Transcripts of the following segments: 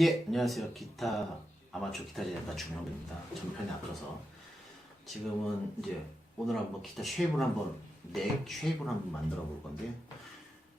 예, 안녕하세요. 기타 아마추어 기타 제작가 주명입니다. 전편에 앞서서 지금은 이제 오늘 한번 기타 쉐입을 한번 넥 쉐입을 한번 만들어 볼 건데,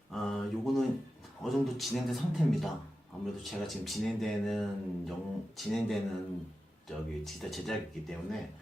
아 요거는 어느 정도 진행된 상태입니다. 아무래도 제가 지금 진행되는 영 진행되는 저기 기타 제작이기 때문에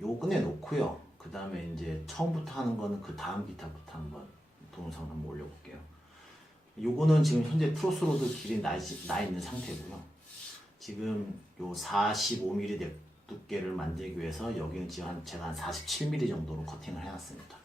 요거 끝내 놓고요. 그 다음에 이제 처음부터 하는 거는 그 다음 기타부터 한번 동영상 한번 올려볼게요. 요거는 지금 현재 프로스로드 길이 나, 나 있는 상태고요. 지금 요 45mm 대- 두께를 만들기 위해서 여기는 지금 한 제가 한 47mm 정도로 커팅을 해놨습니다.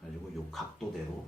그리고 요 각도대로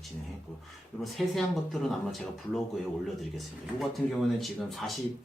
진행했고 이런 세세한 것들은 아마 제가 블로그에 올려드리겠습니다. 요 같은 경우는 지금 40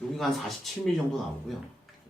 여기가 한 47mm 정도 나오고요.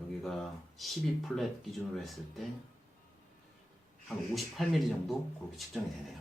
여기가 12 플랫 기준으로 했을 때 한 58mm 정도 그렇게 측정이 되네요.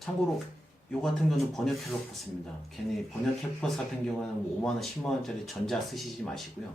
참고로 요 같은 경우는 번역 캘러퍼스입니다. 괜히 번역 캘러퍼스 같은 경우는 뭐 5만 원, 10만 원짜리 전자 쓰시지 마시고요.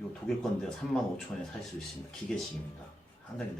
요 독일 건데 3만 5천 원에 살 수 있습니다. 기계식입니다. 상당히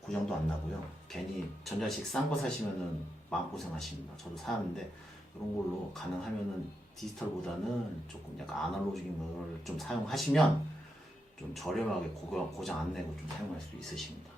고장도 안 나고요. 괜히 전자식 싼 거 사시면은 마음고생 하십니다. 저도 사는데 이런 걸로 가능하면은 디지털보다는 조금 약간 아날로그적인 걸 좀 사용하시면 좀 저렴하게 고장, 안 내고 좀 사용할 수 있으십니다.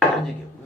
다른 얘기고요.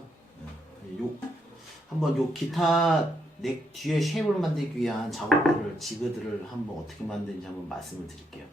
한번 요 기타 넥 뒤에 쉐입을 만들기 위한 작업들을 지그들을 한번 어떻게 만드는지 한번 말씀을 드릴게요.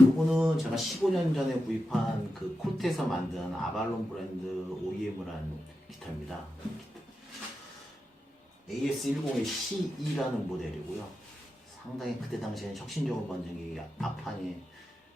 요거는 제가 15년 전에 구입한 그 콜트에서 만든 아발론 브랜드 OEM을 한 기타입니다. AS101 CE라는 모델이고요. 상당히 그때 당시에는 만든 게 앞판이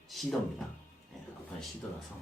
시더입니다. 예, 앞판이 시더라서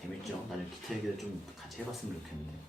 재밌죠. 나중에 기타 얘기를 좀 같이 해봤으면 좋겠는데.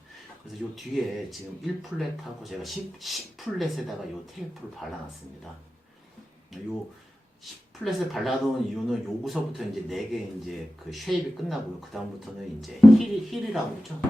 그래서 요 뒤에 지금 1플랫하고 제가 10, 10플랫에다가 요 테이프를 발라놨습니다. 요 10플랫을 발라놓은 이유는 요구서부터 이제 4개 이제 그 쉐입이 끝나고요. 그 다음부터는 이제 힐, 힐이라고 있죠.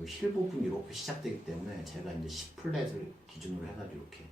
요힐 부분이 이렇게 시작되기 때문에 제가 이제 10플랫을 기준으로 해가지고 이렇게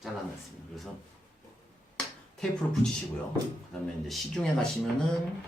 잘라놨습니다. 그래서 테이프를 붙이시고요. 그 다음에 이제 시중에 가시면은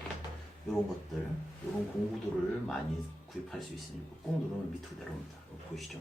이런 것들, 이런 공구들을 많이 구입할 수 있으니 꾹 누르면 밑으로 내려옵니다. 이거 보이시죠?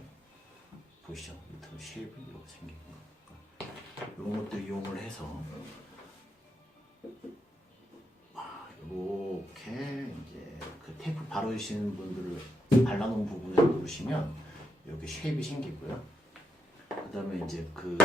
보이시죠? 밑으로 쉐입이 이렇게 생긴 거. 이런 것들 이용을 해서 아, 이렇게 이제 그 테이프 바르시는 분들을 발라놓은 부분에 누르시면 이렇게 쉐입이 생기고요. 그 다음에 이제 그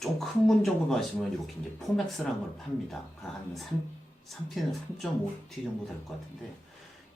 좀큰 문 정도 마시면 이렇게 이제 포맥스라는 걸 팝니다. 한 3, 3T는 3.5T 정도 될 것 같은데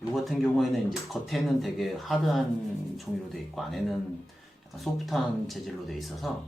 요 같은 경우에는 이제 겉에는 되게 하드한 종이로 돼 있고 안에는 약간 소프트한 재질로 돼 있어서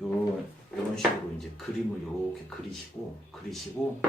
요 이런 식으로 이제 그림을 이렇게 그리시고 그리시고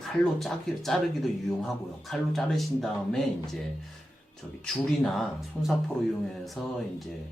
칼로 짜기, 자르기도 유용하고요. 칼로 자르신 다음에 이제 저기 줄이나 손사포로 이용해서 이제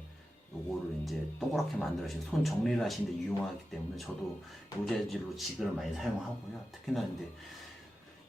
요거를 이제 동그랗게 만들어서 손 정리를 하시는데 유용하기 때문에 저도 요 재질로 지그를 많이 사용하고요. 특히나 근데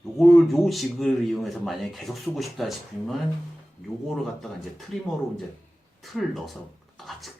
요걸 요 지그를 이용해서 만약에 계속 쓰고 싶다 싶으면 요거를 갖다가 이제 트리머로 이제 틀 넣어서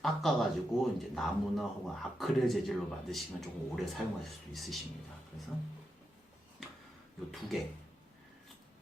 깎아가지고 이제 나무나 혹은 아크릴 재질로 만드시면 조금 오래 사용하실 수 있으십니다. 그래서 요 두 개,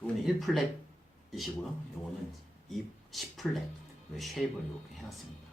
요거는 1플랫이시고요. 요거는 2, 10플랫 쉐입을 이렇게 해놨습니다.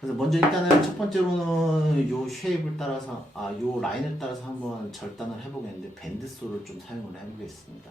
그래서 먼저 일단은 첫 번째로는 요 쉐입을 따라서 아 요 라인을 따라서 한번 절단을 해보겠는데 밴드솔을 좀 사용을 해보겠습니다.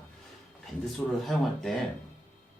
밴드솔을 사용할 때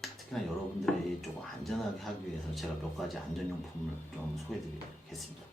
특히나 여러분들이 조금 안전하게 하기 위해서 제가 몇 가지 안전용품을 좀 소개해드리겠습니다.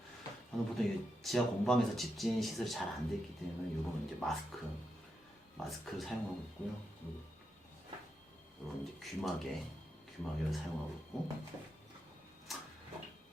저는 보통 이 지하 공방에서 집진 시설이 잘안 되기 때문에 이런 이제 마스크 마스크를 사용하고 있고요. 이런 이제 귀마개 귀마개를 사용하고 있고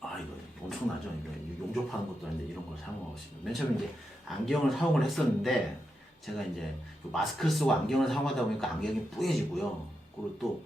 아 이거 엄청나죠 이거 용접하는 것도 아닌데 이런 걸 사용하고 있습니다. 맨 처음에 이제 안경을 사용을 했었는데 제가 이제 요 마스크를 쓰고 안경을 사용하다 보니까 안경이 뿌얘지고요. 그리고 또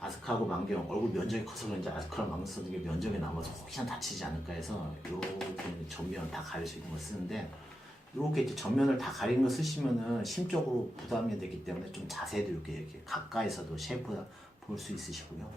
아스크하고 안경 얼굴 면적이 커서 그런지 아스크랑 안경 쓰는 게 면적이 남아서 혹시나 다치지 않을까 해서 이렇게 전면 다 가릴 수 있는 걸 쓰는데 이렇게 이제 전면을 다 가리는 걸 쓰시면은 심적으로 부담이 되기 때문에 좀 자세도 이렇게 이렇게 가까이서도 쉐이프 볼 수 있으시고요.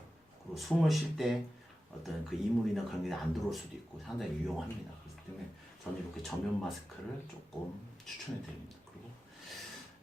그리고 숨을 쉴때 어떤 그 이물이나 그런 게 안 들어올 수도 있고 상당히 유용합니다. 그렇기 때문에 저는 이렇게 전면 마스크를 조금 추천해 드립니다. 그리고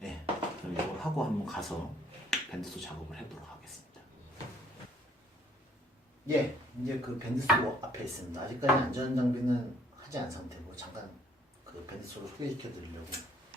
예, 저는 이걸 하고 한번 가서 밴드소 작업을 해보도록 하겠습니다. 예, 이제 그 밴드소 앞에 있습니다. 아직까지 안전 장비는 하지 않은 상태고 잠깐 그 밴드소를 소개시켜 드리려고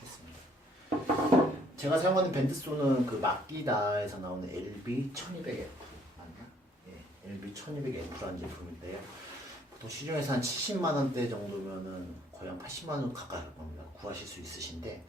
했습니다. 제가 사용하는 밴드소는 그 마끼다에서 나오는 LB 1200F 맞나? 예, LB 1200F라는 제품인데요. 보통 시중에서 한 70만 원대 정도면은 거의 한 80만 원 가까이 할 겁니다. 구하실 수 있으신데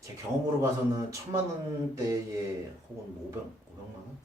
제 경험으로 봐서는 1000만 원대에 혹은 뭐 500, 500만 원?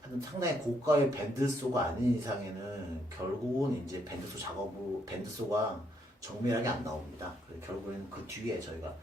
하여튼 상당히 고가의 밴드소가 아닌 이상에는 결국은 이제 밴드소 작업으로 밴드소가 정밀하게 안 나옵니다. 결국에는 그 뒤에 저희가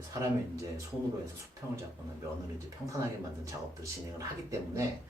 사람이 이제 손으로 해서 수평을 잡거나 면을 이제 평탄하게 만든 작업들을 진행을 하기 때문에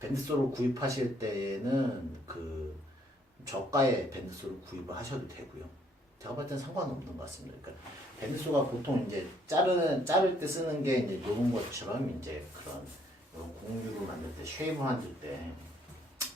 밴드소를 구입하실 때에는 그 저가의 밴드소를 구입을 하셔도 되고요. 제가 볼 때는 상관없는 것 같습니다. 그러니까 밴드소가 보통 이제 자르는 자를 때 쓰는 게 이제 이런 것처럼 이제 그런 공유를 만들 때 쉐입을 만들 때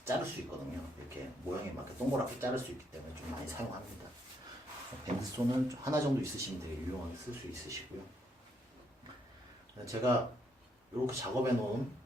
자를 수 있거든요. 이렇게 모양에 맞게 동그랗게 자를 수 있기 때문에 좀 많이 사용합니다. 밴드소는 좀 하나 정도 있으시면 되게 유용하게 쓸 수 있으시고요. 제가 이렇게 작업해 놓은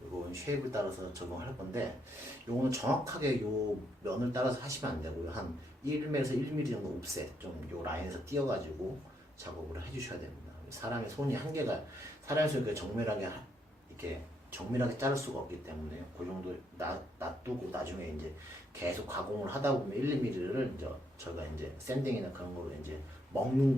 이런 쉐입을 따라서 적용할 건데 요거는 정확하게 요 면을 따라서 하시면 안 되고요. 한 1mm에서 1mm 정도 옵셋 좀 요 라인에서 띄어가지고 작업을 해주셔야 됩니다. 사람의 손이 한계가 사람의 손이 정밀하게 하- 이렇게 정밀하게 자를 수가 없기 때문에 그 정도 놔, 놔두고 나중에 이제 계속 가공을 하다 보면 1, 2mm를 이제 저희가 이제 샌딩이나 그런 걸로 이제 먹는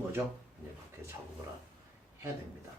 거죠. 이제 그렇게 작업을 하- 해야 됩니다.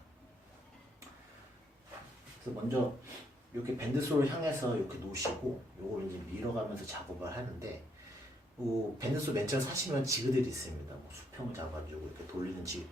그래서 먼저 이렇게 밴드솔을 향해서 이렇게 놓으시고 요걸 이제 밀어가면서 작업을 하는데 그 밴드솔 맨 처음 사시면 지그들이 있습니다. 뭐 수평을 잡아주고 이렇게 돌리는 지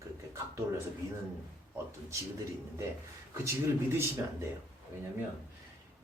그렇게 각도를 해서 미는 어떤 지그들이 있는데 그 지그를 믿으시면 안 돼요. 왜냐면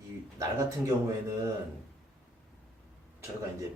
이 날 같은 경우에는 저희가 이제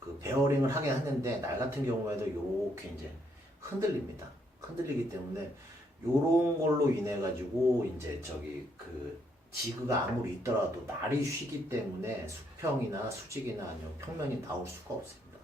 그 베어링을 하긴 하는데 날 같은 경우에도 이렇게 이제 흔들립니다. 흔들리기 때문에 요런 걸로 인해 가지고 이제 저기 그 지그가 아무리 있더라도 날이 쉬기 때문에 수평이나 수직이나 아니면 평면이 나올 수가 없습니다.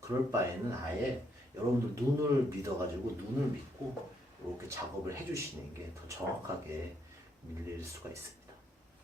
그럴 바에는 아예 여러분들 눈을 믿어가지고 눈을 믿고 이렇게 작업을 해주시는 게 더 정확하게 밀릴 수가 있습니다.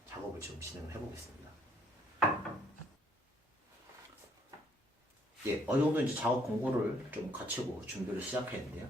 작업을 좀 진행을 해보겠습니다. 예, 어느 정도 이제 작업 공고를 좀 갖추고 준비를 시작했는데요.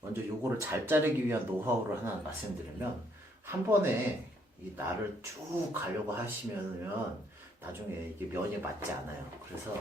먼저 요거를 잘 자르기 위한 노하우를 하나 말씀드리면 한 번에 이 날을 쭉 가려고 하시면은 나중에 이게 면이 맞지 않아요. 그래서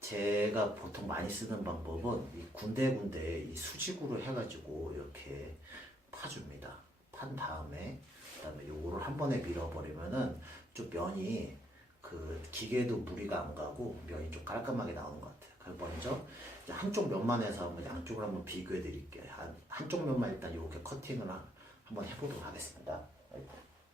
제가 보통 많이 쓰는 방법은 이 군데군데 이 수직으로 해가지고 이렇게 파줍니다. 판 다음에 그다음에 요거를 한 번에 밀어버리면은 좀 면이 그 기계도 무리가 안 가고 면이 좀 깔끔하게 나오는 것 같아요. 그래서 먼저 한쪽 면만 해서 한번 양쪽을 한번 비교해 드릴게요. 한, 한쪽 면만 일단 이렇게 커팅을 한- 한번 해보도록 하겠습니다.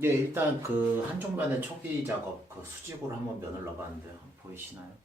네, 일단 그 한쪽 면의 초기 작업 그 수직으로 한번 면을 넣어봤는데요. 보이시나요?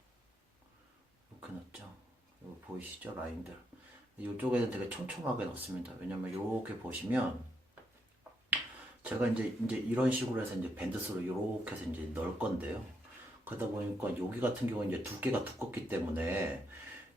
이렇게 넣었죠. 이거 보이시죠? 라인들. 이쪽에는 되게 촘촘하게 넣습니다. 왜냐면 이렇게 보시면 제가 이제 이제 이런 식으로 해서 이제 밴드스로 이렇게 해서 이제 넣을 건데요. 그러다 보니까 여기 같은 경우는 이제 두께가 두껍기 때문에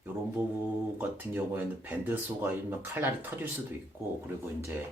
이런 부분 같은 경우에는 밴드소가 일면 칼날이 터질 수도 있고 그리고 이제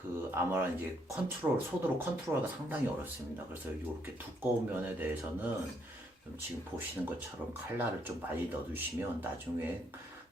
그 아마 이제 컨트롤 손으로 컨트롤하기가 상당히 어렵습니다. 그래서 이렇게 두꺼운 면에 대해서는 좀 지금 보시는 것처럼 칼날을 좀 많이 넣어두시면 나중에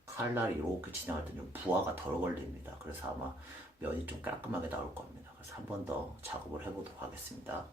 칼날이 이렇게 지나갈 때 좀 부하가 덜 걸립니다. 그래서 아마 면이 좀 깔끔하게 나올 겁니다. 그래서 한 번 더 작업을 해보도록 하겠습니다.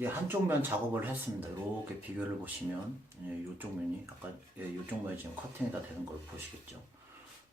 예, 한쪽 면 작업을 했습니다. 이렇게 비교를 보시면 예, 이쪽 면이 아까 예, 이쪽 면이 지금 커팅이 다 되는 걸 보시겠죠.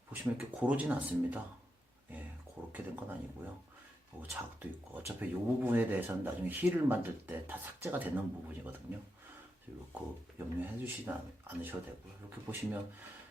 보시면 이렇게 고르진 않습니다. 예, 그렇게 된 건 아니고요. 요 자국도 있고 어차피 이 부분에 대해서는 나중에 힐을 만들 때 다 삭제가 되는 부분이거든요. 이렇게 염려해 주시지 않- 않으셔도 되고요. 이렇게 보시면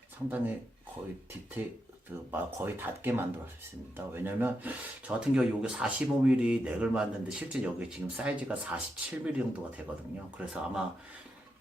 상당히 거의 디테일 그 마- 거의 닿게 만들어 있습니다. 왜냐면 저 같은 경우 이게 45mm 넥을 만드는데 실제 여기 지금 사이즈가 47mm 정도가 되거든요. 그래서 아마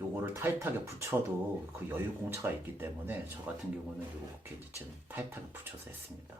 요거를 타이트하게 붙여도 그 여유 공차가 있기 때문에 저 같은 경우는 이렇게 좀 타이트하게 붙여서 했습니다.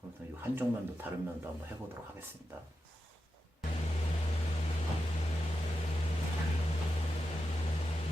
그래서 이 한쪽 면도 다른 면도 한번 해보도록 하겠습니다.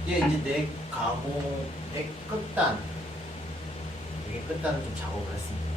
예, 이제 내 가공, 내 끝단, 이게 끝단을 좀 작업을 했습니다.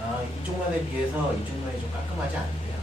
아, 이쪽 면에 비해서 이쪽 면이 좀 깔끔하지 않은데요.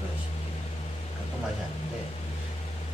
깔끔하지 않는데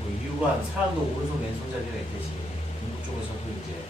뭐 이유가 사람도 오른손 왼손 자리가 있듯이 공부 쪽에서도 이제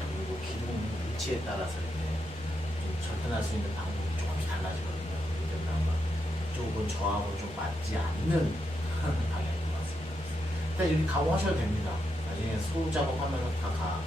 그리고 기둥 위치에 따라서 이제 좀 접근할 수 있는 방법이 조금씩 달라지거든요. 때문에 아마 이쪽은 저하고 좀 맞지 않는 방향인 것 같습니다. 일단 이렇게 감호하셔도 됩니다. 나중에 소 작업하면서 다 가,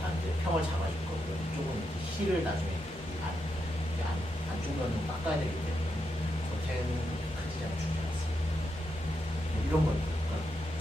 다 이제 평을 잡아줄 거고요. 이쪽은 이제 힐을 나중에 이 안, 이 안, 안쪽 면은 깎아야 되기 때문에 겉에는 크지 않게 않습니다. 이런 거니까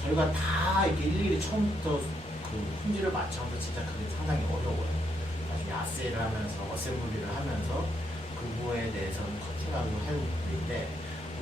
저희가 다 이렇게 일일이 처음부터 그 품질을 맞춰서 진짜 그게 상당히 어려워요. 나중에 아세이를 하면서 어셈블리를 하면서 그거에 대해서는 커팅하고 해는 부분인데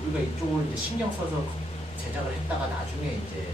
우리가 이쪽을 이제 신경 써서 제작을 했다가 나중에 이제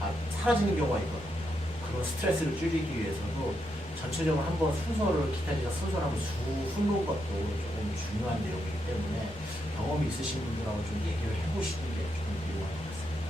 아, 사라지는 경우가 있거든요. 그런 스트레스를 줄이기 위해서도 전체적으로 한번 순서를 기타 제작 순서를 한번 쭉 훑는 것도 조금 중요한 내용이기 때문에 경험이 있으신 분들하고 좀 얘기를 해보시는 게 조금 유용한 것 같습니다.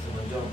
그래서 먼저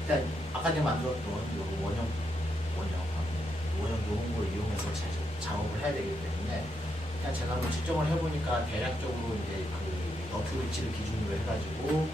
일단 아까 전에 만들었던 요 원형 원형 원형 요런 걸 이용해서 자- 작업을 해야 되기 때문에 일단 제가 한번 측정을 해보니까 대략적으로 이제 그 너트 위치를 기준으로 해가지고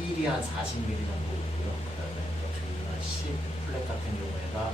1이 한 40mm 정도 고요. 그다음에 너트 한 10, 플랫 같은 경우에가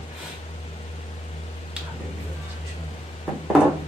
한 여기가 잠시만요.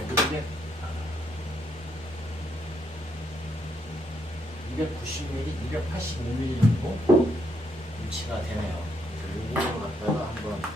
여기 아, 290mm, 285mm 정도 위치가 되네요. 요거를 갖다가 한번 요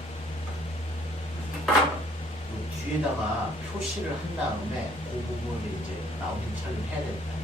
뒤에다가 표시를 한 다음에 그 부분을 이제 라운딩 촬영해야 됩니다.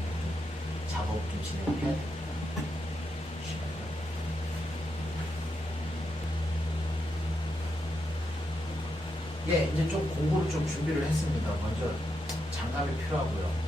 작업 좀 진행해야. 잠시만요. 예, 이제 좀 공부를 좀 준비를 했습니다. 먼저 장갑이 필요하고요.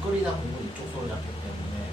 음, 뭐 끓이다 보면 이쪽 손을 잡기 때문에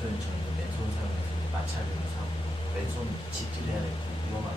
저는 왼손 사용해서 이제 마찰하면서 하고 왼손 집기를 해야 되기 때문에 위험한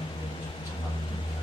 장갑을 낍니다.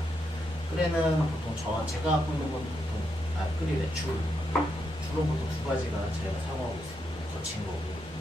끓에는 보통 저 제가 갖고 있는 건 보통 아 끓이래 줄 줄은 보통 두 가지가 제가 사용하고 있습니다. 거친 거고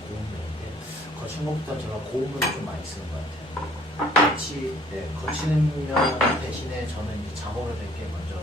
고온면인데 거친 것보다 제가 고온면을 좀 많이 쓰는 것 같아요. 거치 네 거치는 면 대신에 저는 이제 작업을 할게 먼저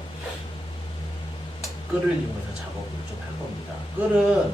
끓을 이용해서 작업을 좀 할 겁니다. 끓은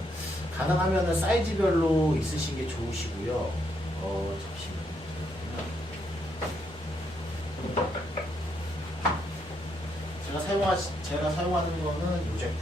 가능하면은 사이즈별로 있으신 게 좋으시고요. 어 잠시만요. 제가 사용하 제가 사용하는 거는 이 제품.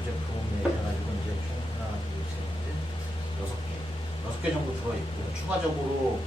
이 제품에 해가지고 이제 총 하나, 둘, 셋, 넷, 여섯 개, 여섯 개 정도 들어 있고 추가적으로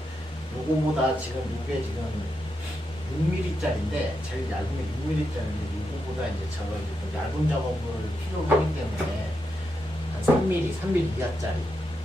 요거보다 지금 요게 지금 6mm짜리인데 제일 얇은 게 6mm짜리인데 요거보다 이제 제가 이제 좀 얇은 작업을 필요로 하기 때문에 한 3mm, 3mm 이하짜리,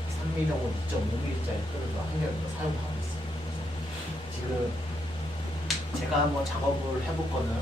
3mm 혹은 2.5mm짜리 끈을 한 개를 더 사용하고 있습니다. 지금 제가 한번 작업을 해볼 거는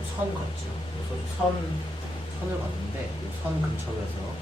요선 걷죠. 그래서 선 선을 걷는데 이선 근처에서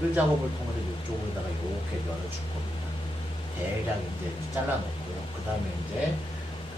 끌 작업을 통해서 이쪽으로다가 이렇게 면을 줄 겁니다. 대략 이제 잘라놓고요. 그 다음에 이제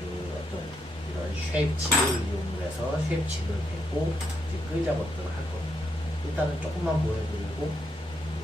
그 어떤 이런 쉐입치를 이용해서 쉐입치를 대고 이제 끌 작업들을 할 겁니다. 일단은 조금만 보여드리고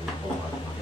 넘어가도록 하겠습니다.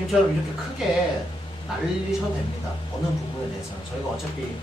지금처럼 이렇게 크게 날리셔도 됩니다. 어느 부분에 대해서는 저희가 어차피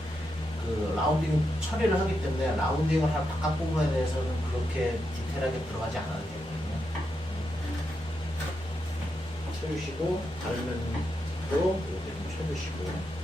그 라운딩 처리를 하기 때문에 라운딩을 할 바깥 부분에 대해서는 그렇게 디테일하게 들어가지 않아도 되거든요. 쳐주시고 다른 면도 이렇게 좀 쳐주시고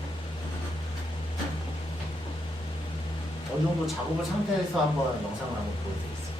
어느 정도 작업을 상태에서 한번 영상을 한번 보여드리겠습니다.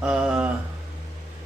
아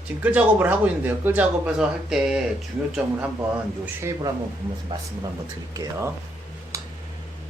지금 끌 작업을 하고 있는데요. 끌 작업에서 할 때 중요점을 한번 요 쉐입을 한번 보면서 말씀을 한번 드릴게요.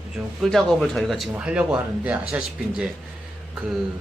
요즘 끌 작업을 저희가 지금 하려고 하는데 아시다시피 이제 그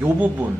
요 부분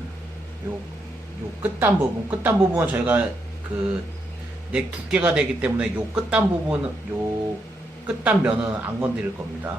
요, 요 끝단 부분 끝단 부분은 저희가 그넥 두께가 되기 때문에 요 끝단 부분 요 끝단 면은 안 건드릴 겁니다.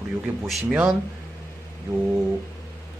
그리고 여기 보시면 요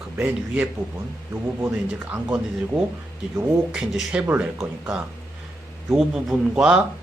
그 맨 위에 부분, 요 부분은 이제 안 건드리고 이제 요렇게 이제 쉐입을 낼 거니까 요 부분과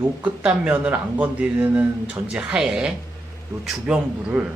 요 끝단면을 안 건드리는 전제 하에 요 주변부를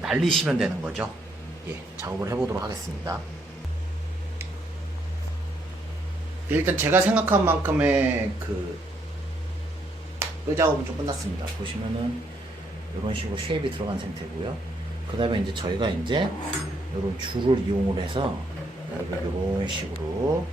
날리시면 되는 거죠. 예, 작업을 해보도록 하겠습니다. 네, 일단 제가 생각한 만큼의 그 끄작업은 좀 끝났습니다. 보시면은 이런 식으로 쉐입이 들어간 상태고요. 그 다음에 이제 저희가 이제 이런 줄을 이용을 해서 여기 이런 식으로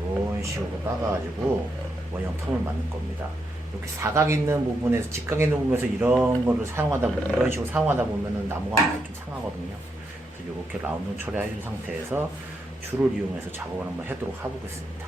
이런 식으로 따가지고 원형 텀을 만들 겁니다. 이렇게 사각 있는 부분에서 직각 있는 부분에서 이런 거를 사용하다 보면 이런 식으로 사용하다 보면은 나무가 많이 좀 상하거든요. 그래서 이렇게 라운드 처리해준 상태에서 줄을 이용해서 작업을 한번 해도록 해보겠습니다.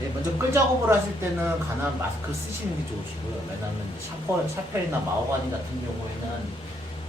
네, 먼저 끌 작업을 하실 때는 가난 마스크 쓰시는 게 좋으시고요. 왜냐하면 샤퍼, 샤펠이나 마호가니 같은 경우에는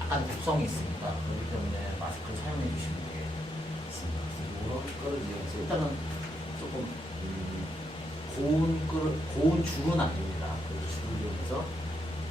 약간 독성이 있으니까 그렇기 때문에 마스크를 사용해 주시는 게 있습니다. 그래서 이런 거를 이용해서 일단은 조금 음, 고운 끌, 고운 줄은 아닙니다. 그 줄을 이용해서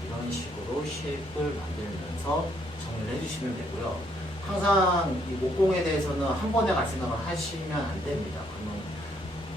이런 식으로 쉐입을 만들면서 정리를 해주시면 되고요. 항상 이 목공에 대해서는 한 번에 갈 생각을 하시면 안 됩니다. 그러면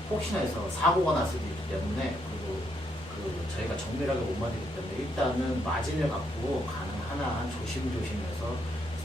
혹시나 해서 사고가 났을 수도 있기 때문에 그리고 그 저희가 정밀하게 못 만들기 때문에 일단은 마진을 갖고 가능한 한 조심조심해서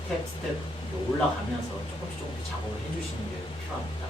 스텝 스텝 올라가면서 조금씩 조금씩 작업을 해주시는 게 필요합니다.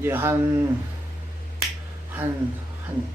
이제 한, 한, 한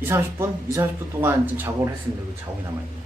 2, 30분? 2, 30분 동안 지금 작업을 했습니다. 그 작업이 남아있네요.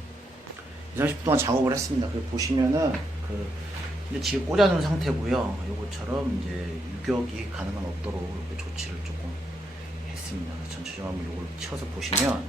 2, 30분 동안 작업을 했습니다. 그 보시면은, 그, 이제 지금 꽂아놓은 상태고요 요것처럼 이제 유격이 가능한 없도록 이렇게 조치를 조금 했습니다. 전체적으로 한번 요걸 쳐서 보시면,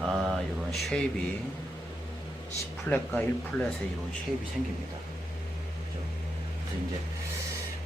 아, 이런 쉐입이 10플랫과 1플랫에 이런 쉐입이 생깁니다. 그래서 이제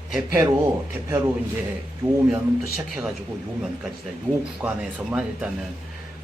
대패로 대패로 이제 요 면부터 시작해가지고 요 면까지 요 구간에서만 일단은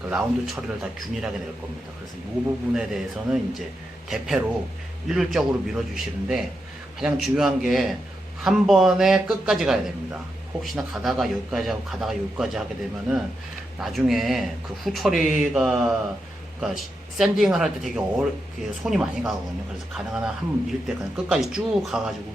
그 라운드 처리를 다 균일하게 낼 겁니다. 그래서 요 부분에 대해서는 이제 대패로 일률적으로 밀어주시는데 가장 중요한 게 한 번에 끝까지 가야 됩니다. 혹시나 가다가 여기까지 하고 가다가 여기까지 하게 되면은 나중에 그 후처리가 그러니까 샌딩을 할 때 되게 어, 손이 많이 가거든요. 그래서 가능한 한밀때 그냥 끝까지 쭉 가가지고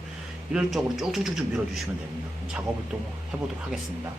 일률적으로 쭉쭉쭉쭉 밀어주시면 됩니다. 작업을 또 해보도록 하겠습니다.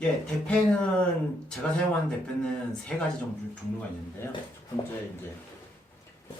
예, 대패는 제가 사용하는 대패는 세 가지 종, 종류가 있는데요. 첫 번째 이제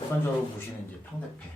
일반적으로 보시는 이제 평대패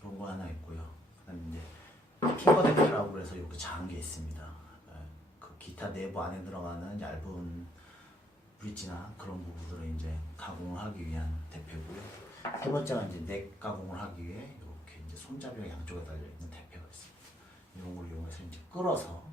이런 거 하나 있고요. 그다음에 이제 킹거 대패라고 해서 이렇게 작은 게 있습니다. 예, 그 기타 내부 안에 들어가는 얇은 브릿지나 그런 부분들을 이제 가공하기 위한 대패고요. 세 번째가 이제 넥 가공을 하기 위해 이렇게 이제 손잡이가 양쪽에 달려 있는 대패가 있습니다. 이런 걸 이용해서 이제 끌어서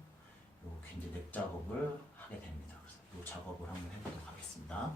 이렇게 이제 넥 작업을 하게 됩니다. 그래서 이 작업을 한번 해보도록 하겠습니다.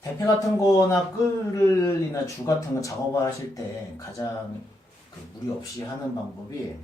대패 같은 거나 끌이나 줄 같은 거 작업을 하실 때 가장 그 무리 없이 하는 방법이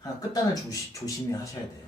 하나 끝단을 조시, 조심히 하셔야 돼요.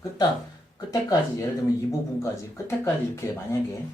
끝단 끝에까지 예를 들면 이 부분까지 끝에까지 이렇게 만약에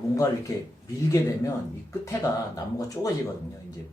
뭔가를 이렇게 밀게 되면 이 끝에가 나무가 쪼개지거든요. 이제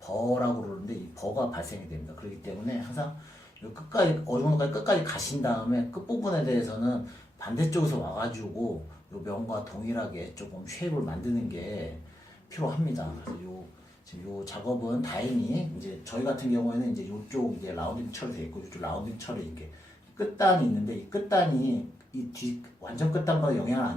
버라고 그러는데 이 버가 발생이 됩니다. 그렇기 때문에 항상 이 끝까지 어느 정도까지 끝까지 가신 다음에 끝 부분에 대해서는 반대쪽에서 와가지고 요 면과 동일하게 조금 쉐입을 만드는 게 필요합니다. 그래서 요 지금 요 작업은 다행히 이제 저희 같은 경우에는 이제 요쪽 이제 라운딩 처리 돼 있고 요쪽 라운딩 처리 이렇게 끝단이 있는데 이 끝단이 이 뒤 완전 끝단과 영향을 안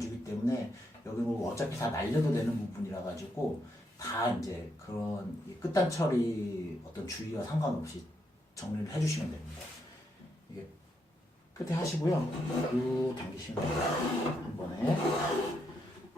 주기 때문에 여기 뭐 어차피 다 날려도 되는 부분이라 가지고 다 이제 그런 이 끝단 처리 어떤 주의와 상관없이 정리를 해주시면 됩니다. 이게 끝에 하시고요. 쭉 당기시면 돼요. 한 번에.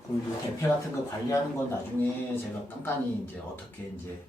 그리고 이 대패 같은 거 관리하는 건 나중에 제가 깐깐히 이제 어떻게 이제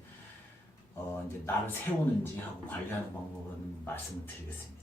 어 이제 나를 세우는지 하고 관리하는 방법은 말씀을 드리겠습니다.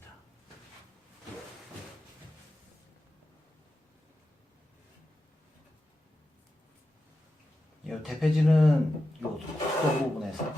이 대패지는 요 속도 부분에서 이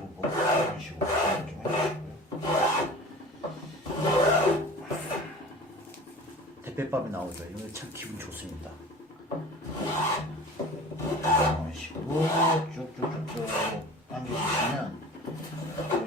부분 이런 식으로 조정을 좀 해주시고요. 대패밥이 나오죠. 이거 참 기분 좋습니다. 이런 식으로 쭉쭉쭉쭉 당겨주시면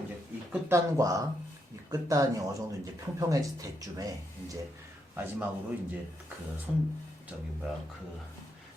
이제 이 끝단과 이 끝단이 어느 정도 이제 평평해질 때쯤에 이제 마지막으로 이제 그 손 저기 뭐야 그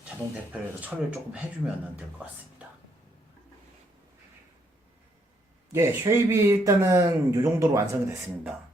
자동 대표에서 처리를 조금 해주면은 될것 같습니다. 예, 쉐입이 일단은 요 정도로 완성이 됐습니다.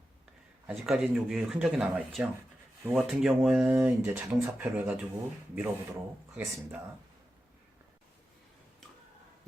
아직까지는 여기 흔적이 남아 있죠. 요 같은 경우에는 이제 자동 사표로 해가지고 밀어보도록 하겠습니다.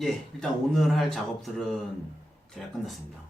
예, 일단 오늘 할 작업들은 대략 끝났습니다.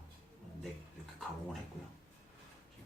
네, 이렇게 가공을 했고요.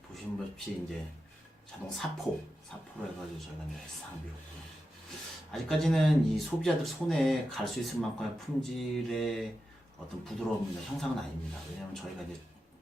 보시는 것이 이제 자동 사포, 사포로 해가지고 저희가 이제 상 밀었고요. 아직까지는 이 소비자들 손에 갈 수 있을 만큼의 품질의 어떤 부드러움 형상은 아닙니다. 왜냐면 저희가 이제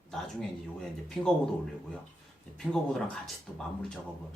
나중에 이제 요거에 이제 핑거보드 올리고요. 핑거보드랑 같이 또 마무리 작업을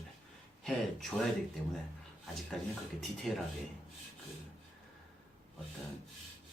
해 줘야 되기 때문에 아직까지는 그렇게 디테일하게 그 어떤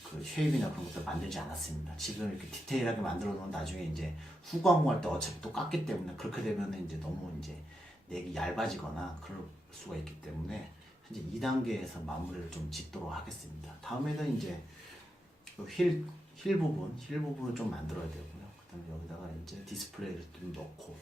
그 쉐입이나 그런 것들 만들지 않았습니다. 지금 이렇게 디테일하게 만들어 놓은 나중에 이제 후광할 때 어차피 또 깎기 때문에 그렇게 되면 이제 너무 이제 내기 얇아지거나 그럴 수가 있기 때문에 현재 2단계에서 마무리를 좀 짓도록 하겠습니다. 다음에는 이제 그 힐, 힐 부분, 힐 부분을 좀 만들어야 되고요. 그 다음에 여기다가 이제 디스플레이를 좀 넣고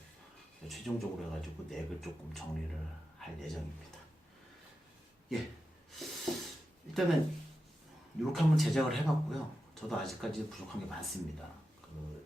최종적으로 해가지고 넥을 조금 정리를 할 예정입니다. 예, 일단은 이렇게 한번 제작을 해봤고요. 저도 아직까지 부족한 게 많습니다. 그,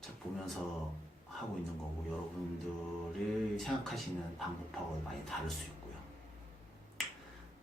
책 보면서 하고 있는 거고 여러분들이 생각하시는 방법하고 많이 다를 수 있고요.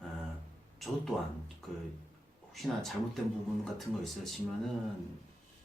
어, 저 또한 그 혹시나 잘못된 부분 같은 거 있으시면은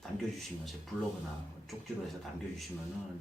남겨주시면 제 블로그나 쪽지로 해서 남겨주시면은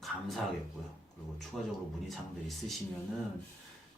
감사하겠고요. 그리고 추가적으로 문의 사항들 있으시면은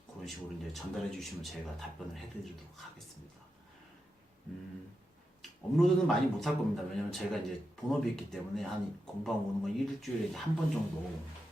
그런 식으로 이제 전달해 주시면 제가 답변을 해드리도록 하겠습니다. 음, 업로드는 많이 못 할 겁니다. 왜냐면 제가 이제 본업이 있기 때문에 한 공방 오는 건 일주일에 한 번 정도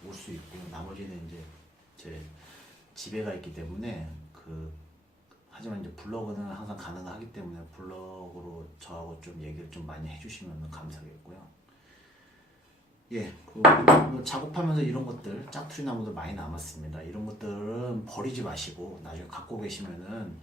올 수 있고 나머지는 이제 제 집에가 있기 때문에 그 하지만 이제 블로그는 항상 가능하기 때문에 블로그로 저하고 좀 얘기를 좀 많이 해주시면 감사하겠고요. 예, 그 작업하면서 이런 것들 짜투리 나무들 많이 남았습니다. 이런 것들은 버리지 마시고 나중에 갖고 계시면은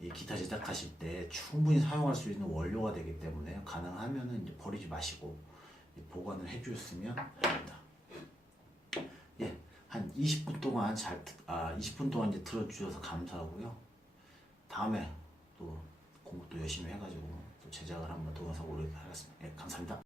이 기타 제작하실 때 충분히 사용할 수 있는 원료가 되기 때문에 가능하면은 이제 버리지 마시고 보관을 해주셨으면 합니다. 예, 한 20분 동안 잘, 듣- 아, 20분 동안 이제 들어주셔서 감사하고요. 다음에 또 공부 또 열심히 해가지고 또 제작을 한번 동영상 올리도록 하겠습니다. 예, 감사합니다.